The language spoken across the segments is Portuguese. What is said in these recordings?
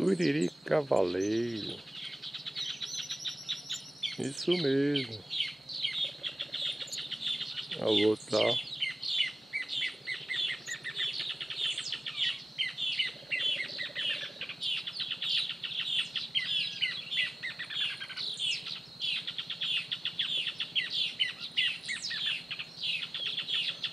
Suriri Cavaleiro. Isso mesmo. Olha o outro lá.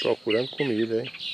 Procurando comida, hein?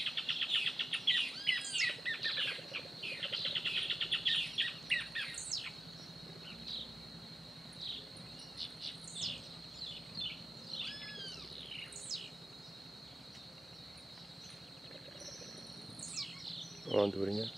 Uma andorinha.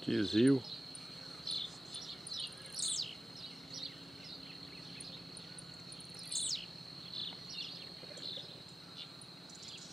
Tizil.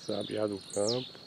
Sabiá do campo.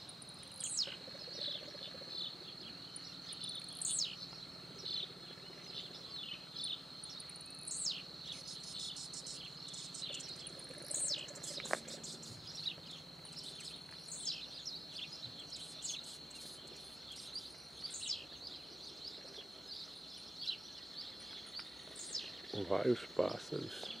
Vários pássaros.